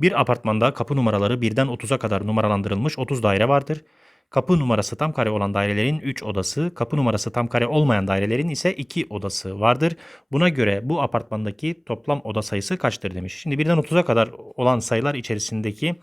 Bir apartmanda kapı numaraları birden 30'a kadar numaralandırılmış 30 daire vardır. Kapı numarası tam kare olan dairelerin 3 odası, kapı numarası tam kare olmayan dairelerin ise 2 odası vardır. Buna göre bu apartmandaki toplam oda sayısı kaçtır demiş. Şimdi birden 30'a kadar olan sayılar içerisindeki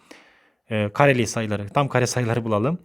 e, kareli sayıları, tam kare sayıları bulalım.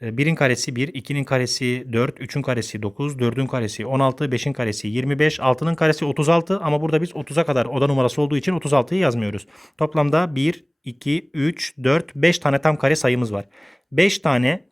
1'in karesi 1, 2'nin karesi 4, 3'ün karesi 9, 4'ün karesi 16, 5'in karesi 25, 6'nın karesi 36 ama burada biz 30'a kadar oda numarası olduğu için 36'yı yazmıyoruz. Toplamda 1, 2, 3, 4, 5 tane tam kare sayımız var. 5 tane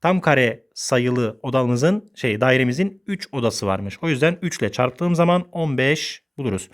tam kare sayılı odamızın şey dairemizin 3 odası varmış. O yüzden 3 ile çarptığım zaman 15 buluruz.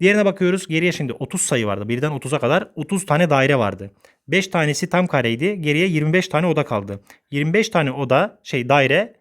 Diğerine bakıyoruz. Geriye şimdi 30 sayı vardı. Birden 30'a kadar 30 tane daire vardı. 5 tanesi tam kareydi. Geriye 25 tane oda kaldı. 25 tane oda şey daire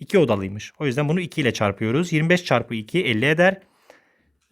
2 odalıymış. O yüzden bunu 2 ile çarpıyoruz. 25 çarpı 2 50 eder.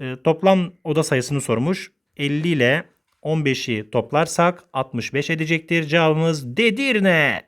Ee, toplam oda sayısını sormuş. 50 ile 15'i toplarsak 65 edecektir. Cevabımız Dedirne.